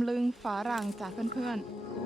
ำลึงฝารั่งจากเพื่อนๆ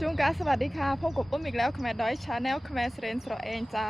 จุงกาสวัสดีค่ะพบกับอุ้มอีกแล้วคแมดอยชาแนลคแมสเรนสระเองจ้า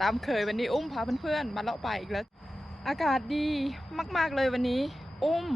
ตามเคยวันนี้อุ้มพาเพื่อนๆมาเลาะป่าอีกแล้ว อากาศดีมากๆเลยวันนี้ อุ้ม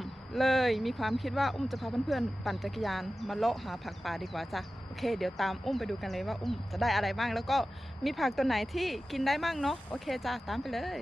เลยมีความคิดว่าอุ้มจะพาเพื่อนๆปั่นจักรยานมาเลาะหาผักป่าดีกว่าจ้ะโอเค เดี๋ยวตามอุ้มไปดูกันเลยว่าอุ้มจะได้อะไรบ้าง แล้วก็มีผักตัวไหนที่กินได้บ้างเนาะโอเคจ้าตามไปเลย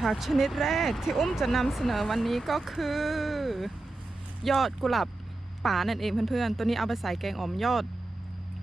ผักชนิดแรกที่อุ้มจะนำเสนอวันนี้ก็คือ ยอดกุหลาบป่านั่นเองเพื่อนๆ ตัวนี้เอาไปใส่แกงอ่อมยอด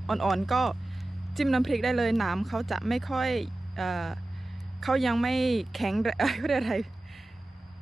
อ่อนๆก็จิ้มน้ำพริกได้เลยหนามเขาจะไม่ค่อยเอเขายังไม่แข็งเอ้ยเรียกอะไร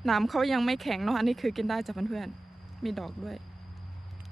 หนามเขายังไม่แข็งเนาะอันนี้คือกินได้จ้ะเพื่อนๆมีดอกด้วย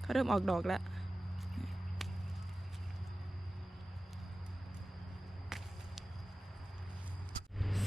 เขาเริ่มออกดอกแล้ว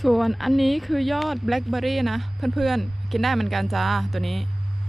ส่วนอันนี้คือยอดแบล็คเบอร์รี่นะ เพื่อนๆ กินได้เหมือนกันจ้าตัวนี้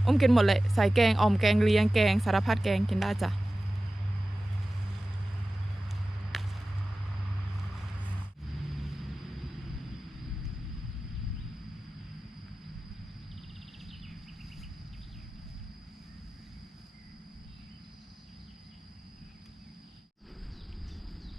อุ้มกินหมดเลยใส่แกงอ่อมแกงเลียงแกงสารพัดแกงกินได้จ้ะ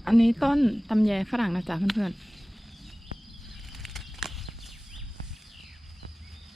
อันนี้ต้นตำแยฝรั่งนะจ๊ะเพื่อนๆ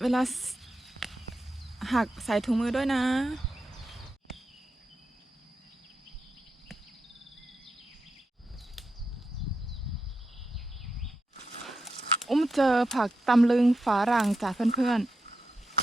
เวลาหักใส่ถุงมือด้วยนะ อุ้มเจอผักตำลึงฝารั่งจากเพื่อน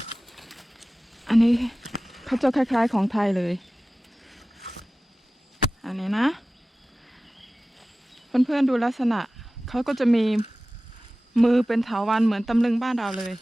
ๆ อันนี้เขาจะคล้ายๆของไทยเลย อันนี้นะ เพื่อนๆดูลักษณะเขาก็จะมีมือเป็นเถาวันเหมือนตำลึงบ้านเราเลย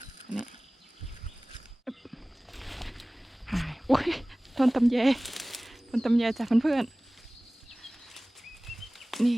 อุ้ยต้นตำแยต้นตำแยจ้ะเพื่อนๆนี่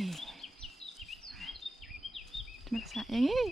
ลักษณะอย่างนี้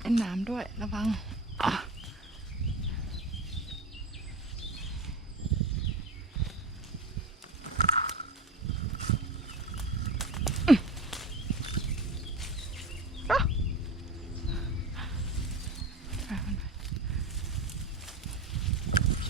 เป็นน้ำด้วยระวังอะ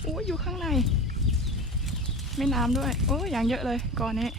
โอ้ยอยู่ข้างใน ไม่น้ำด้วย โอ้ยอย่างเยอะเลยก่อนนี้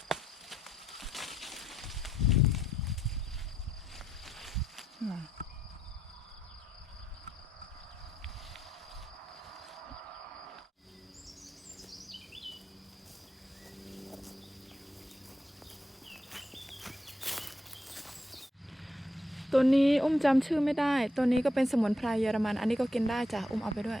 ตัวนี้อุ้มจำชื่อไม่ได้ ตัวนี้ก็เป็นสมุนไพรเยอรมัน อันนี้ก็กินได้จ้ะ อุ้มเอาไปด้วย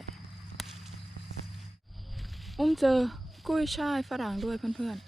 อุ้มเจอกุ้ยช่ายฝรั่งด้วยเพื่อนๆ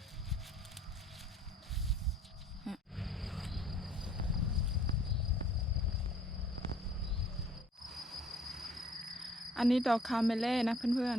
อันนี้ดอกคาเมเล่นะเพื่อน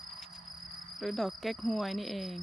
ๆ หรือดอกเก๊กฮวยนี่เอง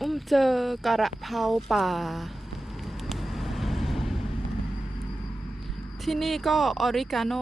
อุ้มเจอกระเพราป่า ที่นี่ก็ออริกาโน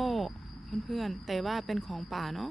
เพื่อนๆ แต่ว่าเป็นของป่าเนาะ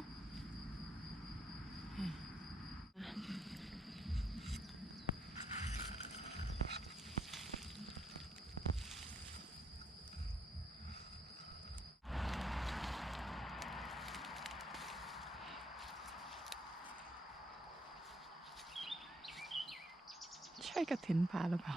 ใช่กระถินป่าหรือเปล่า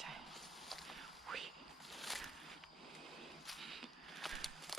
ใช่อุ๊ย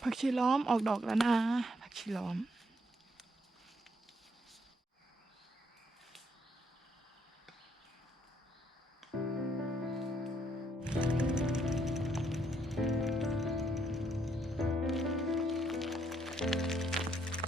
ผักชีล้อมออกดอกแล้วนะ ผักชีล้อม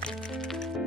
Thank